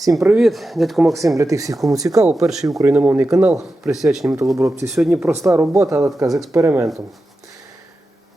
Всім привіт! Дядько Максим для тих всіх, кому цікаво. Перший україномовний канал присвячений металобробці. Сьогодні проста робота, але така з експериментом.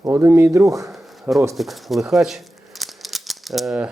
Один мій друг, Ростик Лихач, е,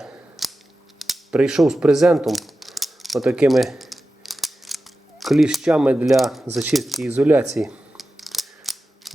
прийшов з презентом отакими кліщами для зачистки ізоляції.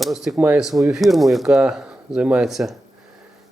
Ростик має свою фірму, яка займається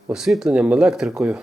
освітленням, електрикою,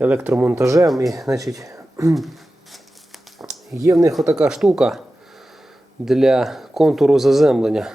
електромонтажем. І, значить, Є в них отака штука для контуру заземлення.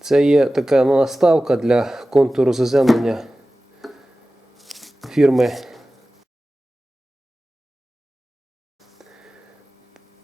Це є така наставка для контуру заземлення фірми.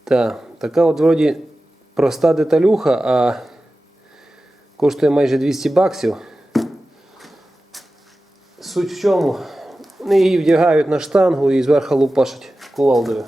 Та, така от вроді проста деталюха, а коштує майже 200 баксів. Суть в чому? Вони її вдягають на штангу і зверху лупашать кувалдою.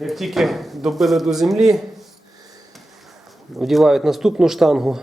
Як тільки добили до землі, вдівають наступну штангу.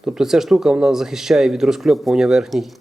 Тобто ця штука вона захищає від розкльопування верхній,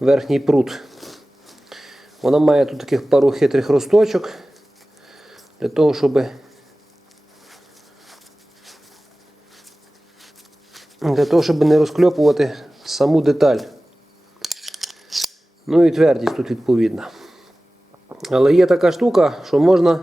верхній прут. Вона має тут таких пару хитрих росточок для того, щоб для того, щоб не розкльопувати саму деталь. Ну і твердість тут відповідна. Але є така штука, що можна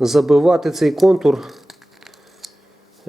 забивати цей контур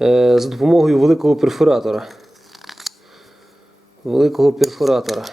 е, за допомогою великого перфоратора. Великого перфоратора.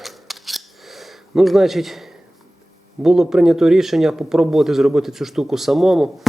Ну, значить, було прийнято рішення попробувати зробити цю штуку самому.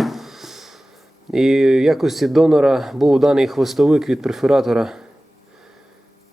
І в якості донора був даний хвостовик від перфоратора.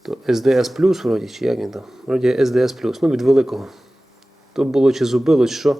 То SDS вроді, чи як він там? Вроді SDS ну від великого. То було чи зубило, чи що.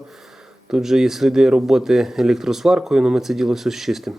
Тут же є сліди роботи електросваркою, але ми це діло все чистимо.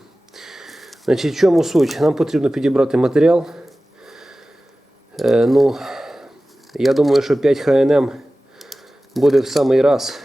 Значить, в чому суть? Нам потрібно підібрати матеріал. Е, ну, я думаю, що 5 ХНМ буде в самий раз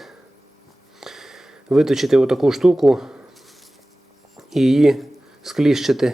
виточити отаку штуку і її скліщити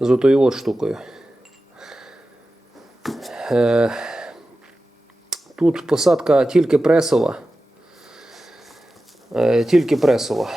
з отою от штукою. Е, Тут посадка тільки пресова. Е, Тільки пресова.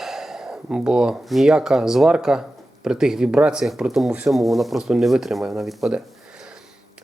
Бо ніяка зварка при тих вібраціях, при тому всьому, вона просто не витримає, вона відпаде.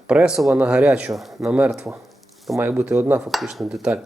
Пресова на гарячо, на мертво. То має бути одна фактично деталь.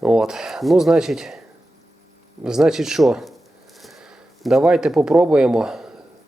От. Ну, значить, значить що? Давайте попробуємо.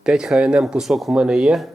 5 ХНМ кусок у мене є.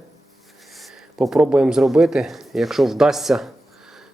Попробуємо зробити. Якщо вдасться,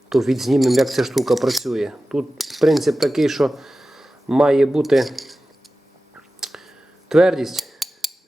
то відзнімемо, як ця штука працює. Тут принцип такий, що має бути твердість,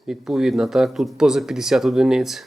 відповідна, так? тут поза 50 одиниць.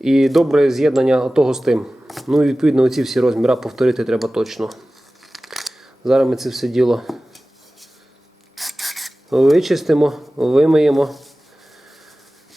І добре з'єднання того з тим. Ну і відповідно оці всі розміри повторити треба точно. Зараз ми це все діло вичистимо, вимиємо,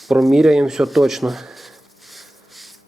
проміряємо все точно.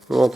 От.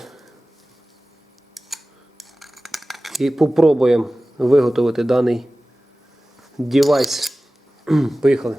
І попробуємо виготовити даний девайс. Поїхали.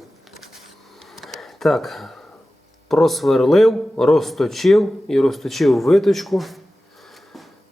Так, просверлив, розточив і розточив виточку.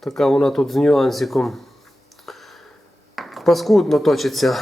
Така вона тут з нюансиком. Паскудно точиться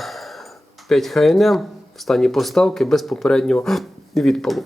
5 ХНМ в стані поставки без попереднього відпалу.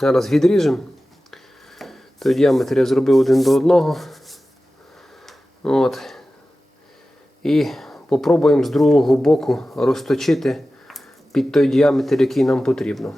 Зараз відріжемо. Той діаметр я зробив один до одного. От. І попробуємо з другого боку розточити під той діаметр, який нам потрібно.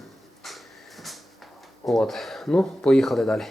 От. Ну, поїхали далі.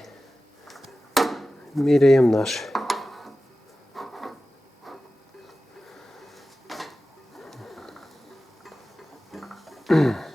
Міряємо наш. Mm-hmm.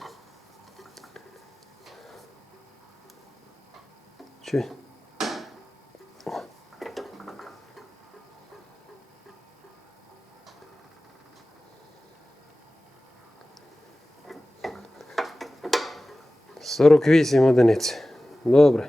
48 одиниць. Добре.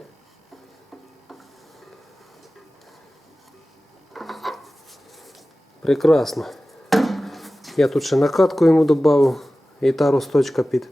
Прекрасно. Я тут ще накатку йому додав і та росточка під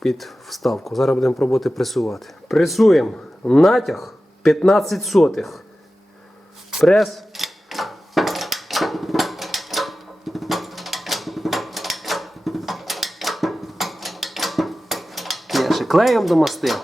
під вставку. Зараз будемо пробувати пресувати. Пресуємо натяг 15 сотих. Прес клеєм домастив.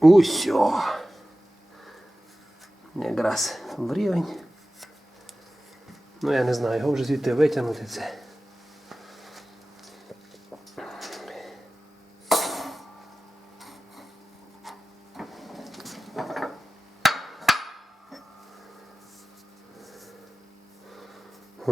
Усьо. Якраз в рівень. Ну я не знаю, його вже звідти витягнути це.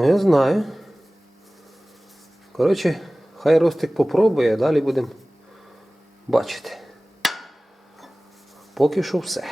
Я знаю. Коротше, хай Ростик попробує, далі будемо бачити. Поки що все.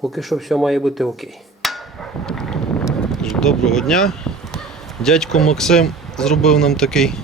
Поки що все має бути окей. Доброго дня. Дядько Максим зробив нам такий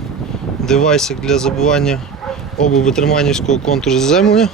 девайсик для забивання обуви Терманівського контуру заземлення.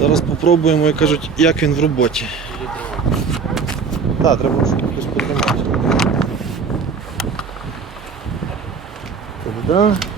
Зараз попробуємо, як кажуть, як він в роботі. Так, треба 있으니까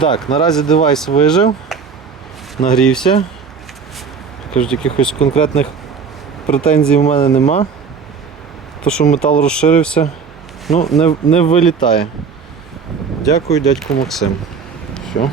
Так, наразі девайс вижив, нагрівся. Кажуть, якихось конкретних претензій в мене нема. То, що метал розширився, ну, не, не вилітає. Дякую, дядьку Максим. Все.